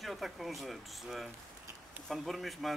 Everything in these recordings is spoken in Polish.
chodzi o taką rzecz, że pan burmistrz ma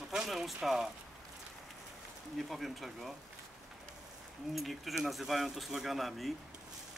no, pełne usta, nie powiem czego. Nie- Niektórzy nazywają to sloganami,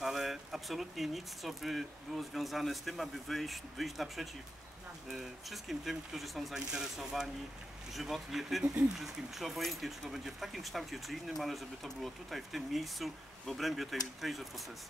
ale absolutnie nic, co by było związane z tym, aby wyjść, wyjść naprzeciw y, wszystkim tym, którzy są zainteresowani żywotnie tym, wszystkim, czy obojętnie, czy to będzie w takim kształcie, czy innym, ale żeby to było tutaj, w tym miejscu, w obrębie tej, tejże posesji.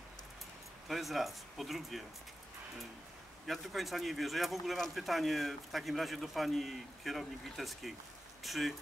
To jest raz. Po drugie, y, ja do końca nie wierzę. Ja w ogóle mam pytanie w takim razie do pani kierownik Witeckiej. Czy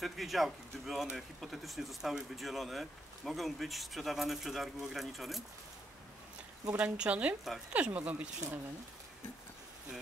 te dwie działki, gdyby one hipotetycznie zostały wydzielone, mogą być sprzedawane w przetargu ograniczonym? W ograniczonym Tak. też mogą być sprzedawane. Y,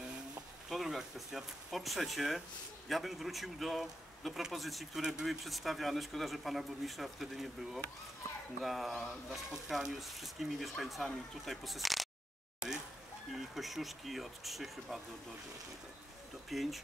To druga kwestia. Po trzecie, ja bym wrócił do, do propozycji, które były przedstawiane. Szkoda, że pana burmistrza wtedy nie było na, na spotkaniu z wszystkimi mieszkańcami tutaj posesji i Kościuszki od 3 chyba do, do, do, do, do 5,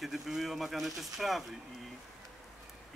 kiedy były omawiane te sprawy i,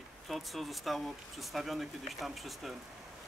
i to, co zostało przedstawione kiedyś tam przez ten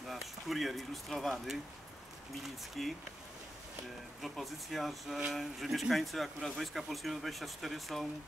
nasz kurier ilustrowany, Milicki, e, propozycja, że, że mieszkańcy akurat Wojska Polskiego 24 są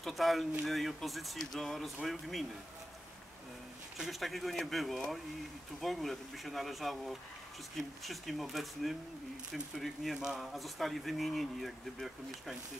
w totalnej opozycji do rozwoju gminy. E, Czegoś takiego nie było i, i tu w ogóle to by się należało wszystkim, wszystkim obecnym i tym, których nie ma, a zostali wymienieni jak gdyby jako mieszkańcy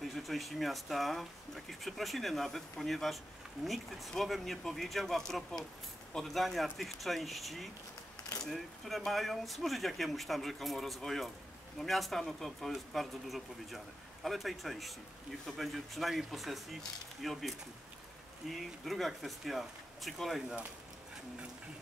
tejże części miasta, jakieś przeprosiny nawet, ponieważ nikt słowem nie powiedział a propos oddania tych części y, które mają służyć jakiemuś tam rzekomo rozwojowi. No miasta, no to, to jest bardzo dużo powiedziane, ale tej części, niech to będzie przynajmniej posesji i obiektu. I druga kwestia, czy kolejna,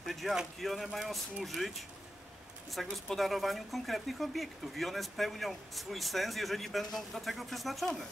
te działki, one mają służyć zagospodarowaniu konkretnych obiektów i one spełnią swój sens, jeżeli będą do tego przeznaczone,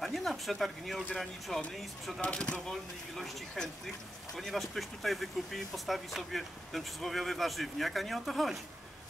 a nie na przetarg nieograniczony i sprzedaży dowolnej ilości chętnych, ponieważ ktoś tutaj wykupi i postawi sobie ten przysłowiowy warzywniak, a nie o to chodzi.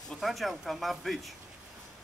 Bo ta działka ma być,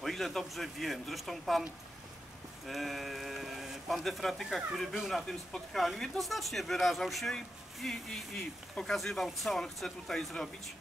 o ile dobrze wiem, zresztą pan, e, pan Defratyka, który był na tym spotkaniu, jednoznacznie wyrażał się i, i, i, pokazywał, co on chce tutaj zrobić,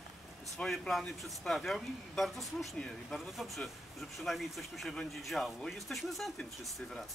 swoje plany przedstawiał i bardzo słusznie i bardzo dobrze, że przynajmniej coś tu się będzie działo i jesteśmy za tym wszyscy wraz.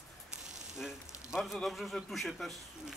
E, Bardzo dobrze, że tu się też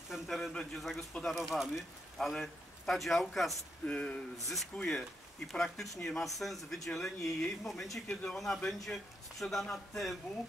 ten teren będzie zagospodarowany, ale ta działka y, zyskuje i praktycznie ma sens wydzielenie jej w momencie, kiedy ona będzie sprzedana temu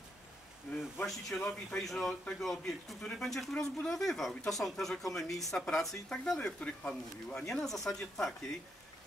właścicielowi tejże, tego obiektu, który będzie tu rozbudowywał. I to są te rzekome miejsca pracy i tak dalej, o których Pan mówił, a nie na zasadzie takiej,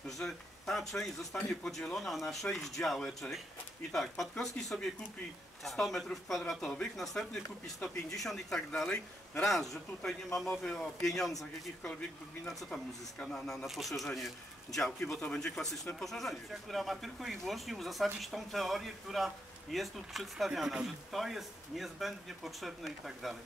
że ta część zostanie podzielona na sześć działeczek i tak, Patkowski sobie kupi 100 metrów kwadratowych, następny kupi 150 i tak dalej. Raz, że tutaj nie ma mowy o pieniądzach jakichkolwiek, bo gmina co tam uzyska na, na, na poszerzenie działki, bo to będzie klasyczne poszerzenie. Która ma tylko i wyłącznie uzasadnić tą teorię, która jest tu przedstawiana, że to jest niezbędnie potrzebne i tak dalej.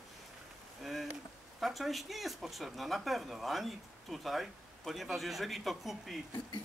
E, Ta część nie jest potrzebna, na pewno, ani tutaj, ponieważ jeżeli to kupi, e,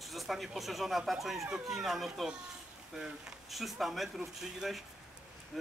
czy zostanie poszerzona ta część do kina, no to te 300 metrów czy ileś e,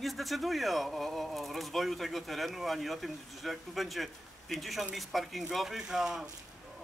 nie zdecyduje o, o, o- rozwoju tego terenu, ani o tym, że jak tu będzie 50 miejsc parkingowych, a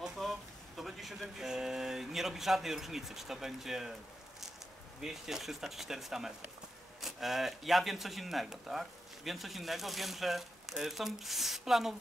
oto to będzie 70. E, nie robi żadnej różnicy, czy to będzie 200, 300 czy 400 metrów. E, ja wiem coś innego, tak? Wiem coś innego, wiem, że e, są z planu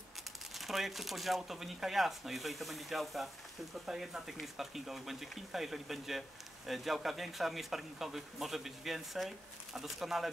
projektu podziału to wynika jasno. Jeżeli to będzie działka tylko ta jedna, tych miejsc parkingowych będzie kilka, jeżeli będzie e, działka większa, miejsc parkingowych może być więcej, a doskonale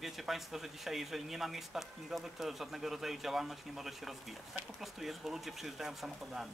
wiecie Państwo, że dzisiaj jeżeli nie ma miejsc parkingowych, to żadnego rodzaju działalność nie może się rozwijać. Tak po prostu jest, bo ludzie przyjeżdżają samochodami.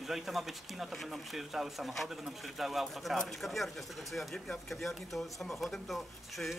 Jeżeli to ma być kino, to będą przyjeżdżały samochody, będą przyjeżdżały To ma autokary. być kawiarnia, z tego co ja wiem, ja w kawiarni to samochodem to czy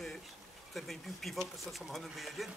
ktoś będzie pił piwo, to samochodem wyjedzie?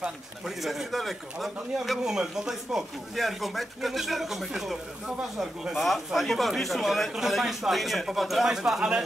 Pan, Policja jest niedaleko. No, No nie argument, no daj spokój. nie argument, tylko też argument jest dobry. No. Poważny argument. Pa, panie burmistrzu, ale, Proszę ale Państwa, nie, nie, proszę Państwa, ale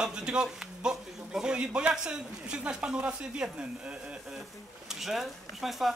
dobrze, tylko, bo, bo, bo ja chcę przyznać Panu rację w jednym, e, e, e, że proszę Państwa,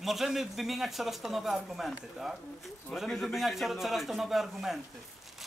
możemy wymieniać coraz to nowe argumenty, tak? Możemy wymieniać coraz, coraz to nowe argumenty,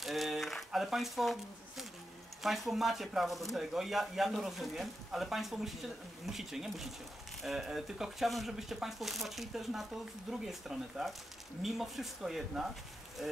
E, ale Państwo Państwo macie prawo do tego, ja, ja to rozumiem, ale Państwo musicie, musicie, nie musicie. E, e, tylko chciałbym, żebyście Państwo popatrzyli też na to z drugiej strony, tak? Mimo wszystko jednak, e,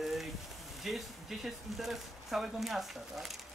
gdzieś, gdzieś jest interes całego miasta, tak?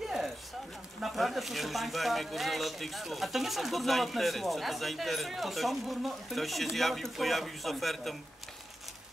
Jest. Naprawdę, proszę Państwa, używajmy górnolotnych słów. a to nie są Co za górnolotne interes? słowa. Co to za interes? to Ktoś, są górno... To nie ktoś są się górnolotne zjawił, słowa, pojawił z proszę ofertą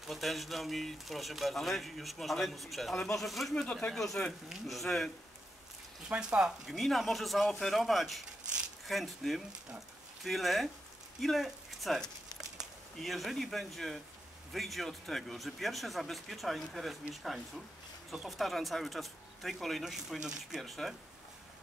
potężną i proszę bardzo, Ale- już można Ale, mu sprzedać. ale może wróćmy do tego, że, że Proszę Państwa, gmina może zaoferować chętnym Tak. tyle, ile chce. I jeżeli będzie, wyjdzie od tego, że pierwsze zabezpiecza interes mieszkańców, co powtarzam cały czas, w tej kolejności powinno być pierwsze,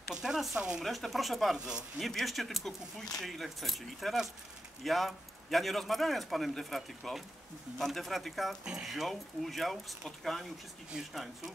to teraz całą resztę, proszę bardzo, nie bierzcie, tylko kupujcie ile chcecie. I teraz ja, ja nie rozmawiałem z panem Defratyką, pan Defratyka wziął udział w spotkaniu wszystkich mieszkańców,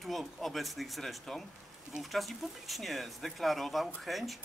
tu obecnych zresztą, wówczas i publicznie zdeklarował chęć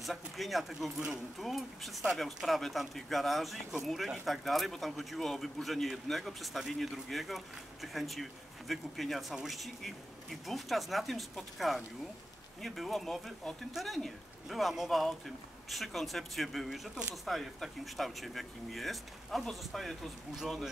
zakupienia tego gruntu i przedstawiał sprawę tamtych garaży i komórek i tak. dalej, bo tam chodziło o wyburzenie jednego, przestawienie drugiego, czy chęci wykupienia całości i, i wówczas na tym spotkaniu nie było mowy o tym terenie. Była mowa o tym, trzy koncepcje były, że to zostaje w takim kształcie, w jakim jest, albo zostaje to zburzone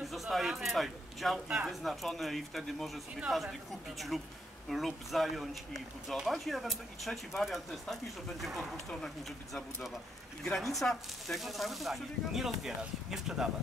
i, i zostaje tutaj działki wyznaczone i wtedy może sobie każdy kupić lub, lub zająć i budować. I, I trzeci wariant to jest taki, że będzie po dwóch stronach może być zabudowa. I granica tego cały czas rozwiązanie. przebiega. nie rozbierać, nie sprzedawać.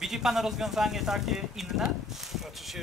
Widzi Pan rozwiązanie takie inne? Znaczy się,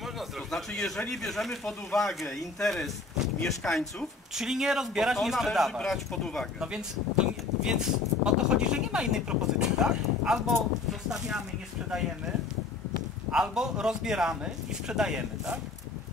można To zrobić. znaczy, jeżeli bierzemy pod uwagę interes mieszkańców, Czyli nie to, rozbierać, to nie należy sprzedawać. brać pod uwagę. No więc, to więc o to chodzi, że nie ma innej propozycji, tak? Albo zostawiamy, nie sprzedajemy, albo rozbieramy i sprzedajemy, tak?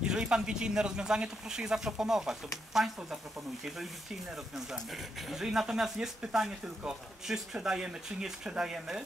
Jeżeli Pan widzi inne rozwiązanie, to proszę je zaproponować, to Państwo zaproponujcie, jeżeli widzicie inne rozwiązanie. Jeżeli natomiast jest pytanie tylko, czy sprzedajemy, czy nie sprzedajemy,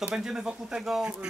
to będziemy wokół tego y,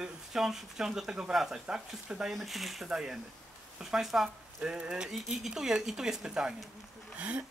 y, wciąż, wciąż do tego wracać, tak? Czy sprzedajemy, czy nie sprzedajemy. Proszę Państwa, y, y, i, i, i, tu, je, i tu jest pytanie.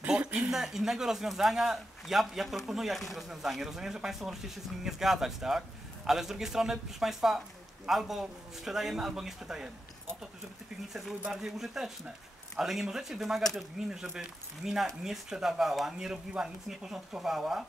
Bo inne, innego rozwiązania, ja, ja proponuję jakieś rozwiązanie. Rozumiem, że Państwo możecie się z nim nie zgadzać, tak? Ale z drugiej strony, proszę Państwa, albo sprzedajemy, albo nie sprzedajemy. O to, żeby te piwnice były bardziej użyteczne. Ale nie możecie wymagać od gminy, żeby gmina nie sprzedawała, nie robiła nic, nie porządkowała,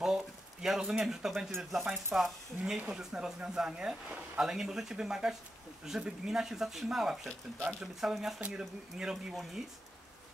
bo ja rozumiem, że to będzie dla Państwa mniej korzystne rozwiązanie, ale nie możecie wymagać, żeby gmina się zatrzymała przed tym, tak? Żeby całe miasto nie, robi, nie robiło nic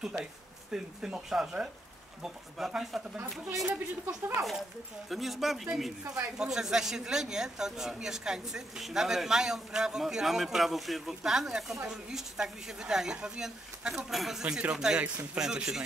tutaj w, tym, w tym obszarze, bo dla Państwa to A będzie... w ogóle ile będzie to kosztowało? To nie zbawi gminy. Poprzez zasiedlenie to ci mieszkańcy nawet mają prawo Ma, pierwokupu. mamy prawo I pierwokupu. pan jako burmistrz, tak mi się wydaje, powinien taką propozycję tutaj wrzucić,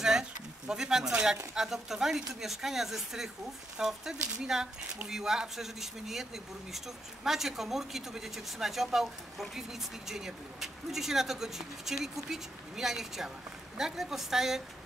że, bo wie pan co, jak adoptowali tu mieszkania ze strychów, to wtedy gmina mówiła, a przeżyliśmy niejednych burmistrzów, macie komórki, tu będziecie trzymać opał, bo piwnic nigdzie nie było. Ludzie się na to godzili. Chcieli kupić, gmina nie chciała. I nagle powstaje A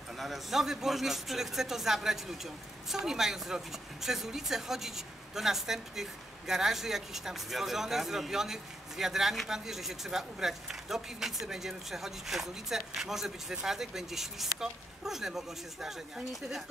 Nowy burmistrz, który chce to zabrać ludziom. Co oni mają zrobić? Przez ulicę chodzić do następnych garaży jakichś tam stworzonych, zrobionych z wiadrami. Pan wie, że się trzeba ubrać do piwnicy, będziemy przechodzić przez ulicę, może być wypadek, będzie ślisko. Różne mogą się zdarzenia.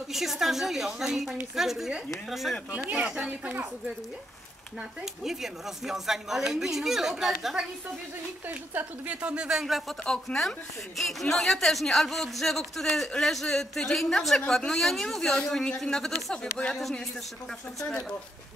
I się starzeją. No i pani każdy... Nie, nie, to Na tej prawda. ścianie pani sugeruje? Na tej? Nie wiem, rozwiązań może Ale być nie, no wiele, wyobraź prawda? pani sobie, że mi ktoś rzuca tu dwie tony węgla pod oknem i no ja też nie, albo drzewo, które leży tydzień na przykład, no ja nie mówię o trójniki, nawet o sobie, bo ja też nie jestem szybka w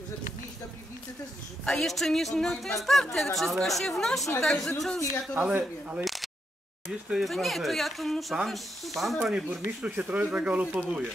żeby do piwnicy też. A jeszcze nie, pod no to jest balkonem. parte, wszystko się wnosi, to także to, to Ale, ale jeszcze to jedna nie, to rzecz. ja tu muszę Pan, też... pan, panie burmistrzu, się trochę zagalopowuje.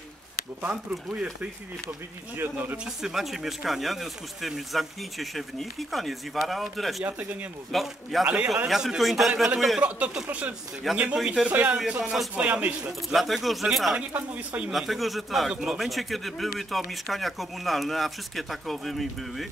Bo pan próbuje w tej chwili powiedzieć jedno, że wszyscy macie mieszkania, w związku z tym zamknijcie się w nich i koniec, i wara od reszty. Ja tego nie mówię. No, ja tylko, ja to- tylko ale, interpretuję, ale to, pro, to, to proszę Ja nie mówić, co ja, interpretuję co, co, co ja myślę. Dobrze? dlatego, że nie, tak. Ale niech pan mówi swoim. Dlatego, że tak, w momencie kiedy były to mieszkania komunalne, a wszystkie takowymi były,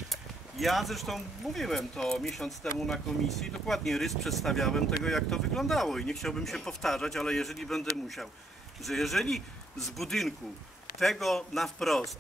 ja zresztą mówiłem to miesiąc temu na komisji, dokładnie rys przedstawiałem tego, jak to wyglądało i nie chciałbym się powtarzać, ale jeżeli będę musiał, że jeżeli z budynku tego na wprost,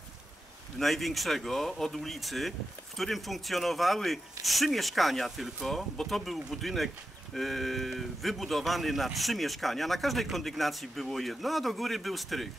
największego od ulicy, w którym funkcjonowały trzy mieszkania tylko, bo to był budynek yy, wybudowany na trzy mieszkania, na każdej kondygnacji było jedno, a do góry był strych.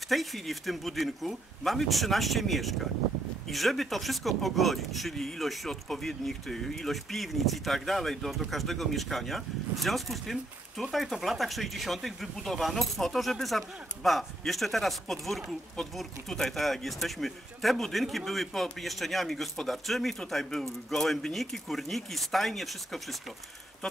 W tej chwili w tym budynku mamy 13 mieszkań. I żeby to wszystko pogodzić, czyli ilość odpowiednich, ilość piwnic i tak dalej do, do każdego mieszkania, w związku z tym tutaj to w latach 60. wybudowano po to, żeby za... Ba, jeszcze teraz w podwórku, podwórku tutaj, tak jak jesteśmy, te budynki były pomieszczeniami gospodarczymi, tutaj były gołębniki, kurniki, stajnie, wszystko, wszystko. to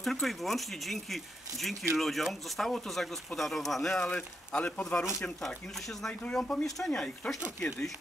tylko i wyłącznie dzięki, dzięki ludziom zostało to zagospodarowane, ale, ale pod warunkiem takim, że się znajdują pomieszczenia i ktoś to kiedyś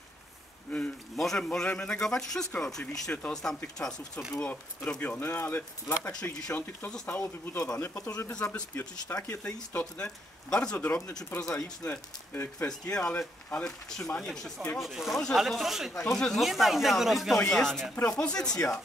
Może, możemy negować wszystko oczywiście to z tamtych czasów, co było robione, ale w latach 60. to zostało wybudowane po to, żeby zabezpieczyć takie te istotne, bardzo drobne czy prozaiczne y, kwestie, ale, ale trzymanie wszystkiego. To, że, to, to, że nie ma innego zostawiamy, to jest rozwiązania. propozycja.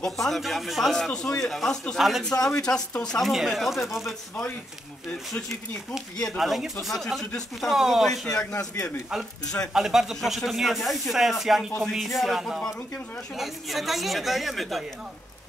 Bo pan, pan stosuje, pan stosuje Ale- cały czas tą samą Nie. metodę wobec swoich y, przeciwników, jedną, Ale nie to znaczy ale czy dyskutantów, proszę. obojętnie jak nazwiemy, Ale- że ale bardzo że proszę, to nie jest sesja ani komisja, Ale pod no. warunkiem, że ja się Nie, nie sprzedajemy. Sprzedajemy to.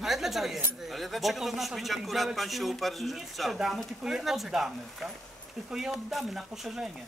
Ale dlaczego nie sprzedajemy? Ale Bo dlaczego to to musi być akurat pan się uparł, że nie sprzedamy, tylko je oddamy, tak? Tylko je oddamy na poszerzenie.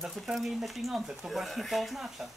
Za zupełnie inne pieniądze. To właśnie to oznacza.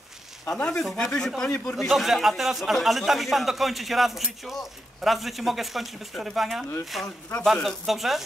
A nawet To gdyby się właśnie to- panie No burmistrzu... dobrze, a teraz, ale, ale da mi pan dokończyć raz w życiu? Raz w życiu mogę skończyć bez przerywania? No, pan Bardzo dobrze.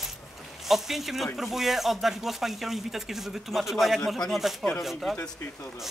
Od 5 minut próbuję oddać głos pani kierownik Witeckiej, żeby wytłumaczyła jak może wyglądać podział, kierownik tak? Witeckiej to brawo.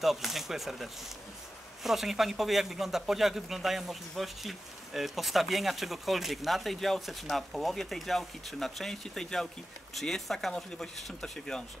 Dobrze, dziękuję serdecznie. Proszę, niech Pani powie, jak wygląda podział, jak wyglądają możliwości e, postawienia czegokolwiek na tej działce, czy na połowie tej działki, czy na części tej działki. Czy jest taka możliwość, z czym to się wiąże?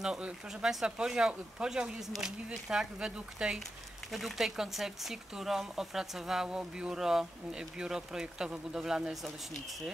No, y, proszę Państwa, podział, podział jest możliwy tak według tej, według tej koncepcji, którą opracowało biuro, y, biuro projektowo-budowlane z Oleśnicy.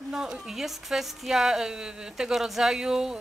No, jest kwestia y, tego rodzaju,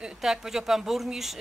tak jak powiedział Pan Burmistrz,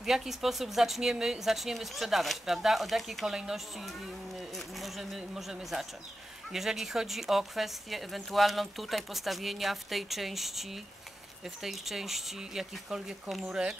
w jaki sposób zaczniemy, zaczniemy sprzedawać, prawda? Od jakiej kolejności możemy, możemy zacząć. Jeżeli chodzi o kwestię ewentualną tutaj postawienia w tej części, w tej części jakichkolwiek komórek,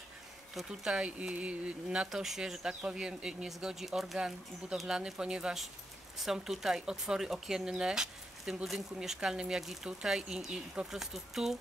to tutaj y, na to się, że tak powiem, y, nie zgodzi organ budowlany, ponieważ są tutaj otwory okienne w tym budynku mieszkalnym, jak i tutaj i, i po prostu tu,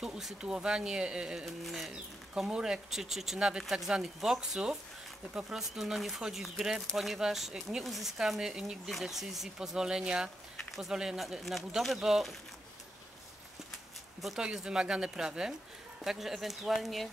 tu usytuowanie y, y, komórek czy, czy, czy nawet tak zwanych boksów y, po prostu no, nie wchodzi w grę, ponieważ y, nie uzyskamy nigdy decyzji pozwolenia, pozwolenia na, na budowę, bo bo to jest wymagane prawem. Także ewentualnie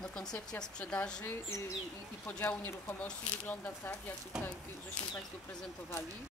no, koncepcja sprzedaży y, i, i podziału nieruchomości wygląda tak, jak tutaj y, żeśmy Państwu prezentowali.